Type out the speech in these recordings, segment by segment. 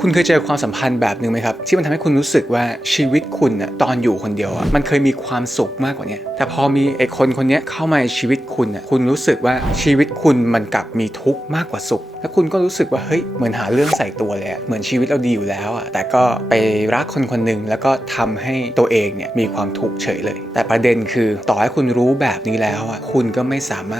คุณเคยเจอความสัมพันธ์แบบหนึ่งไหมครับ ที่มันทำให้คุณรู้สึกว่าชีวิตคุณนะตอนอยู่คนเดียวอะมันเคยมีความสุขมากกว่านี้แต่พอมีไอ้คนคนนี้เข้ามาในชีวิตคุณนะคุณรู้สึกว่าชีวิตคุณมันกลับมีทุกข์มากกว่าสุข แล้วคุณก็รู้สึกว่าเฮ้ยเหมือนหาเรื่องใส่ตัวเลยเหมือนชีวิตเราดีอยู่แล้วอะแต่ก็ไปรักคนคนหนึ่งแล้วก็ทำให้ตัวเองเนี่ยมีความทุกข์เฉยเลย แต่ประเด็นคือต่อให้คุณรู้แบบนี้แล้วอะคุณก็ไม่สาม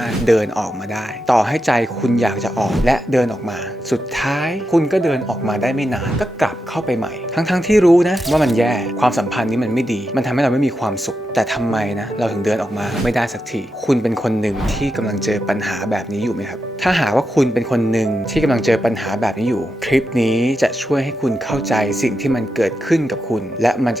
ารถเดินออกมาได้ ต่อให้ใจคุณอยากจะออกและเดินออกมา สุดท้ายคุณก็เดินออกมาได้ไม่นานก็กลับเข้าไปใหม่ ทั้งๆที่รู้นะว่ามันแย่ความสัมพันธ์นี้มันไม่ดี มันทำให้เราไม่มีความสุขแต่ทำไมนะเราถึงเดินออกมาไม่ได้สักที คุณเป็นคนหนึ่งที่กำลังเจอปัญหาแบบนี้อยู่ไหมครับ ถ้าหากว่าคุณเป็นคนหนึ่งที่กำลังเจอปัญหาแบบนี้อยู่ คลิปนี้จะช่วยให้คุณเข้าใจสิ่งที่มันเกิดขึ้นกับคุณ และมันจ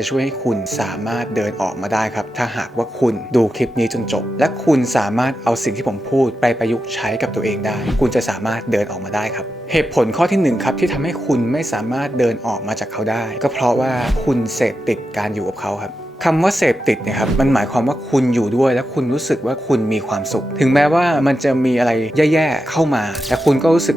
ะช่วยให้คุณสามารถเดินออกมาได้ครับ ถ้าหากว่าคุณดูคลิปนี้จนจบ และคุณสามารถเอาสิ่งที่ผมพูดไปประยุกต์ใช้กับตัวเองได้ คุณจะสามารถเดินออกมาได้ครับเหตุผลข้อที่หนึ่งครับที่ทำให้คุณไม่สามารถเดินออกมาจากเขาได้ ก็เพราะว่าคุณเสพติดการอยู่กับเขาครับ คำว่าเสพติดเนี่ยครับมันหมายความว่าคุณอยู่ด้วยและคุณรู้สึกว่าคุณมีความสุข ถึงแม้ว่ามันจะมีอะไรแย่ๆเข้ามา แต่คุณก็รู้สึก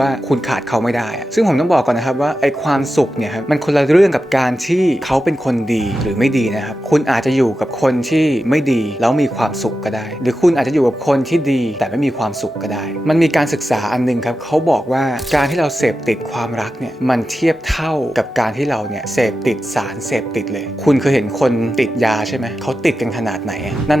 ว่าคุณขาดเขาไม่ได้ ซึ่งผมต้องบอกก่อนนะครับว่าไอ้ความสุขเนี่ยครับมันคนละเรื่องกับการที่เขาเป็นคนดีหรือไม่ดีนะครับคุณอาจจะอยู่กับคนที่ไม่ดีแล้วมีความสุขก็ได้ หรือคุณอาจจะอยู่กับคนที่ดีแต่ไม่มีความสุขก็ได้ มันมีการศึกษาอันหนึงครับเขาบอกว่าการที่เราเสพติดความรักเนี่ยมันเทียบเท่ากับการที่เราเนี่ยเสพติดสารเสพติดเลย คุณเคยเห็นคนติดยาใช่ไหมเขาติดกันขนาดไหนอะนั่น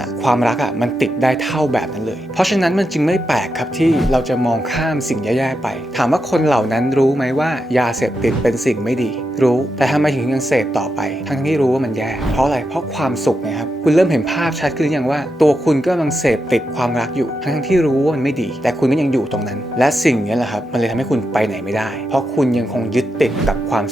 อะความรักอะมันติดได้เท่าแบบนั้นเลย เพราะฉะนั้นมันจึงไม่แปลกครับที่เราจะมองข้ามสิ่งแย่ๆไป ถามว่าคนเหล่านั้นรู้ไหมว่ายาเสพติดเป็นสิ่งไม่ดี รู้แต่ทำไมถึงยังเสพต่อไป ทั้งที่รู้ว่ามันแย่ เพราะอะไรเพราะความสุขนะครับคุณเริ่มเห็นภาพชัดขึ้นอยังว่า ตัวคุณก็กำลังเสพติดความรักอยู่ ทั้งที่รู้ว่ามันไม่ดี แต่คุณก็ยังอยู่ตรงนั้น และสิ่งนี้แหละครับมันเลยทำให้คุณไปไหนไม่ได้ เพราะคุณยังคงยึดติดกับความ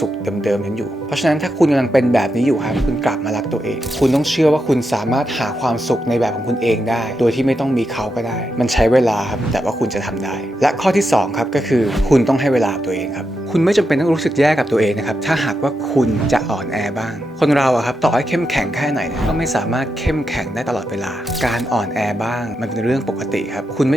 สุขเดิมๆนั้นอยู่ เพราะฉะนั้นถ้าคุณกำลังเป็นแบบนี้อยู่ครับคุณกลับมารักตัวเองคุณต้องเชื่อว่าคุณสามารถหาความสุขในแบบของคุณเองได้ โดยที่ไม่ต้องมีเขาก็ได้ มันใช้เวลาครับแต่ว่าคุณจะทำได้ และข้อที่สองครับก็คือคุณต้องให้เวลาตัวเองครับ คุณไม่จำเป็นต้องรู้สึกแย่กับตัวเองนะครับ ถ้าหากว่าคุณจะอ่อนแอบ้าง คนเราอะครับต่อให้เข้มแข็งแค่ไหนก็ไม่สามารถเข้มแข็งได้ตลอดเวลา การอ่อนแอบ้าง มันเป็นเรื่องปกติครับ คุณไม่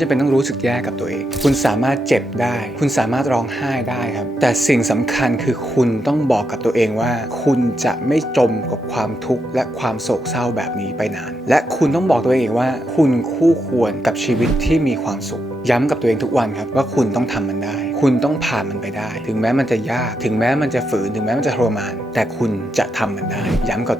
จำเป็นต้องรู้สึกแย่กับตัวเอง คุณสามารถเจ็บได้ คุณสามารถร้องไห้ได้ครับ แต่สิ่งสำคัญคือคุณต้องบอกกับตัวเองว่า คุณจะไม่จมกับความทุกข์และความโศกเศร้าแบบนี้ไปนาน และคุณต้องบอกตัวเองว่า คุณคู่ควรกับชีวิตที่มีความสุข ย้ำกับตัวเองทุกวันครับว่าคุณต้องทำมันได้ คุณต้องผ่านมันไปได้ ถึงแม้มันจะยาก ถึงแม้มันจะฝืน ถึงแม้มันจะทรมาน แต่คุณจะทำมันได้ ย้ำกับ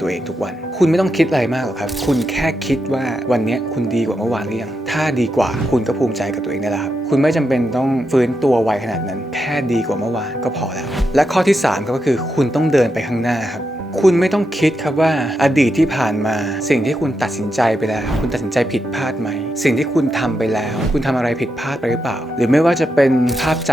ตัวเองทุกวัน คุณไม่ต้องคิดอะไรมากหรอกครับ คุณแค่คิดว่าวันนี้คุณดีกว่าเมื่อวานหรือยัง ถ้าดีกว่าคุณก็ภูมิใจกับตัวเองได้แล้วครับ คุณไม่จำเป็นต้องฟื้นตัวไวขนาดนั้น แค่ดีกว่าเมื่อวานก็พอแล้ว และข้อที่สามก็คือคุณต้องเดินไปข้างหน้าครับ คุณไม่ต้องคิดครับว่าอดีตที่ผ่านมา สิ่งที่คุณตัดสินใจไปแล้ว คุณตัดสินใจผิดพลาดไหม สิ่งที่คุณทำไปแล้ว คุณทำอะไรผิดพลาดไปหรือเปล่า หรือไม่ว่าจะเป็นภาพจ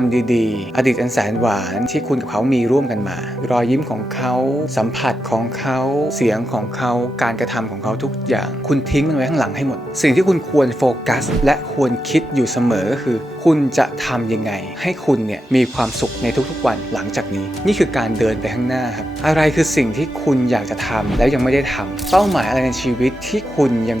ำดีๆ อดีตอันแสนหวานที่คุณกับเขามีร่วมกันมา รอยยิ้มของเขาสัมผัสของเขาเสียงของเขาการกระทำของเขาทุกอย่าง คุณทิ้งมันไว้ข้างหลังให้หมด สิ่งที่คุณควรโฟกัส และควรคิดอยู่เสมอก็คือ คุณจะทำยังไง ให้คุณเนี่ยมีความสุขในทุกๆวันหลังจากนี้ นี่คือการเดินไปข้างหน้าครับอะไรคือสิ่งที่ที่คุณอยากจะทำแล้วยังไม่ได้ทำเป้าหมายอะไรในชีวิตที่คุณยัง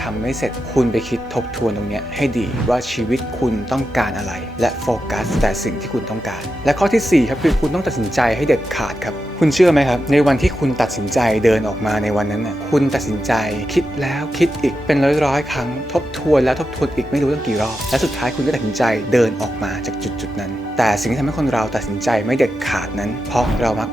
ทำไม่เสร็จ คุณไปคิดทบทวนตรงนี้ให้ดีว่าชีวิตคุณต้องการอะไร และโฟกัสแต่สิ่งที่คุณต้องการ และข้อที่สี่ครับคือคุณต้องตัดสินใจให้เด็ดขาดครับ คุณเชื่อไหมครับ ในวันที่คุณตัดสินใจเดินออกมาในวันนั้นน่ะคุณตัดสินใจคิดแล้วคิดอีกเป็นร้อยร้อยๆครั้ง ทบทวนแล้วทบทวนอีกไม่รู้ตั้งกี่รอบและสุดท้ายคุณก็ตัดสินใจเดินออกมาจากจุดจุดๆนั้น แต่สิ่งที่ทำให้คนเราตัดสินใจไม่เด็ดขาดนั้น เพราะเรามัก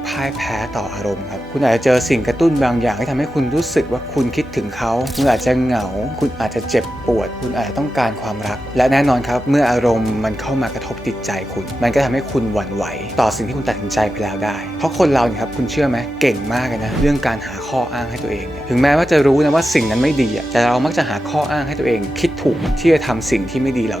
พ่ายแพ้ต่ออารมณ์ครับคุณอาจจะเจอสิ่งกระตุ้นบางอย่างที่ทำให้คุณรู้สึกว่าคุณคิดถึงเขาคุณอาจจะเหงา คุณอาจจะเจ็บปวด คุณอาจจะต้องการความรัก และแน่นอนครับ เมื่ออารมณ์มันเข้ามากระทบจิตใจคุณ มันก็ทำให้คุณหวั่นไหว ต่อสิ่งที่คุณตัดสินใจไปแล้วได้ เพราะคนเราครับคุณเชื่อไหมเก่งมากเลยนะเรื่องการหาข้ออ้างให้ตัวเองถึงแม้ว่าจะรู้นะว่าสิ่งนั้นไม่ดีอะแต่เรามักจะหาข้ออ้างให้ตัวเอง คิดถูกที่จะทำสิ่งที่ไม่ดีเหล่า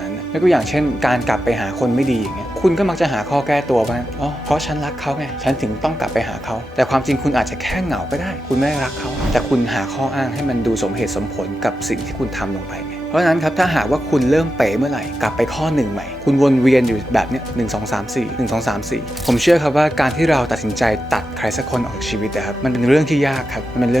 นั้นยกตัวอย่างเช่น การกลับไปหาคนไม่ดีอย่างเงี้ยคุณก็มักจะหาข้อแก้ตัวว่าอ๋อเพราะฉันรักเขาไงฉันถึงต้องกลับไปหาเขา แต่ความจริงคุณอาจจะแค่เหงาก็ได้ คุณไม่รักเขา แต่คุณหาข้ออ้างให้มันดูสมเหตุสมผลกับสิ่งที่คุณทำลงไปไง เพราะฉะนั้นครับถ้าหากว่าคุณเริ่มเป๋เมื่อไหร่กลับไปข้อหนึ่งใหม่ คุณวนเวียนอยู่แบบเนี้ยหนึ่งสองสามสี่หนึ่งสองสามสี่ผมเชื่อครับว่าการที่เราตัดสินใจตัดใครสักคนออกจากชีวิตนะครับมันเป็นเรื่องที่ยากครับมันเป็นเรื่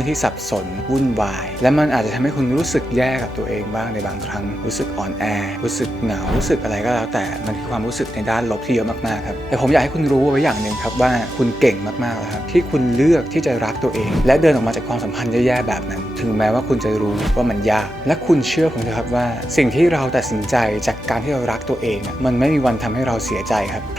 องที่สับสนวุ่นวาย และมันอาจจะทำให้คุณรู้สึกแย่กับตัวเองบ้างในบางครั้ง รู้สึกอ่อนแอ รู้สึกเหงารู้สึกอะไรก็แล้ว แต่มันคือความรู้สึกในด้านลบที่เยอะมากๆครับแต่ผมอยากให้คุณรู้ไว้อย่างหนึ่งครับว่าคุณเก่งมากๆแล้วครับที่คุณเลือกที่จะรักตัวเอง และเดินออกมาจากความสัมพันธ์แย่ๆแบบนั้น ถึงแม้ว่าคุณจะรู้ว่ามันยาก และคุณเชื่อผมเถอะครับว่าสิ่งที่เราตัดสินใจจากการที่เรารักตัวเองมันไม่มีวันทำให้เราเสียใจครับ เพ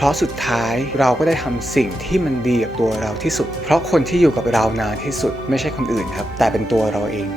ราะสุดท้ายเราก็ได้ทำสิ่งที่มันดีกับตัวเราที่สุด เพราะคนที่อยู่กับเรานานที่สุดไม่ใช่คนอื่นครับ แต่เป็นตัวเราเอง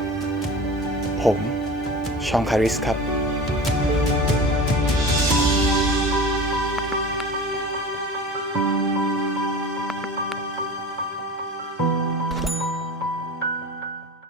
ผมชองคาริสครับ